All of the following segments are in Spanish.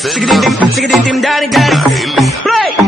Shake it, dim, shake it, dim, daddy, daddy. Play.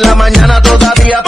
la mañana todavía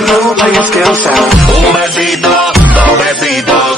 de ropa y es un besito, dos besitos.